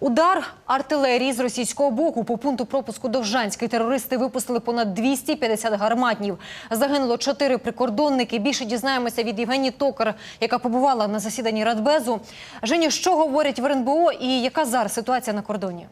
Удар артилерії з російського боку по пункту пропуску Довжанський терористи випустили понад 250 гарматнів. Загинуло чотири прикордонники. Більше дізнаємося від Євгенії Токар, яка побувала на засіданні Радбезу. Жені, що говорять в РНБО і яка зараз ситуація на кордоні?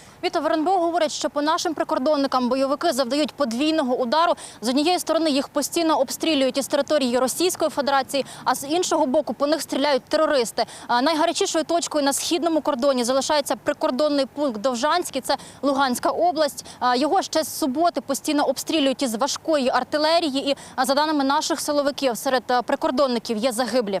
Віта в РНБО говорять, що по нашим прикордонникам бойовики завдають подвійного удару. З однієї сторони їх постійно обстрілюють із території Російської Федерації, а з іншого боку по них стріляють терористи. Найгарячішою точкою на східному кордоні залишається прикордонний пункт Довжанський. Це Луганська область. Його ще з суботи постійно обстрілюють із важкої артилерії. І за даними наших силовиків, серед прикордонників є загиблі.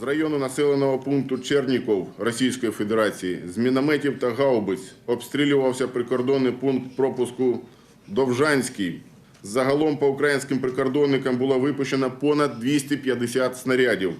З району населеного пункту Черніков Російської Федерації з мінометів та гаубиць обстрілювався прикордонний пункт пропуску Довжанський. Загалом по українським прикордонникам було випущено понад 250 снарядів.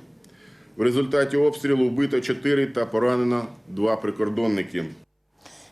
В результаті обстрілу вбито 4 та поранено 2 прикордонники.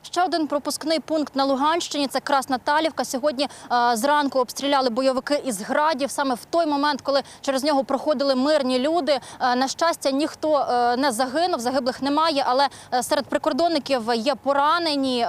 Ще один пропускний пункт на Луганщині це Красна Талівка. Сьогодні е, зранку обстріляли бойовики із градів. Саме в той момент, коли через нього проходили мирні люди. Е, на щастя, ніхто е, не загинув, загиблих немає, але серед прикордонників є поранені.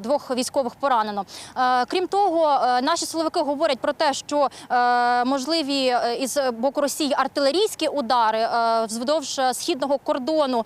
двох військових поранено. Крім того, наші силовики говорять про те, що можливі із боку Росії артилерійські удари е, вздовж східного кордону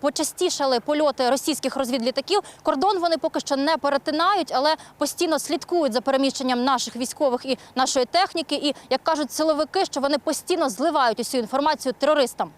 почастішали польоти російських розвідлітаків. Кордон вони поки що не перетинають, але постійно слідкують за переміщенням наших військових і нашої техніки. І як кажуть силовики, що вони постійно зливають усю інформацію терористам.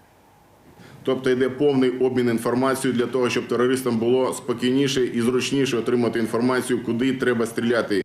Тобто йде повний обмін інформацією для того, щоб терористам було спокійніше і зручніше отримати інформацію, куди треба стріляти.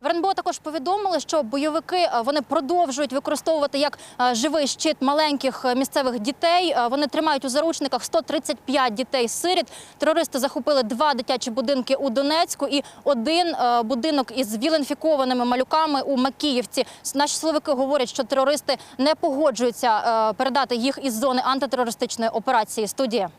В РНБО також повідомили, що бойовики е, вони продовжують використовувати як е, живий щит маленьких е, місцевих дітей. Вони тримають у заручниках 135 дітей-сиріт. Терористи захопили два дитячі будинки у Донецьку і один будинок із віленфікованими малюками у Макіївці. Наші силовики говорять, що терористи не погоджуються передати їх із зони антитерористичної операції. Студія.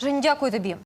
Жені, дякую тобі.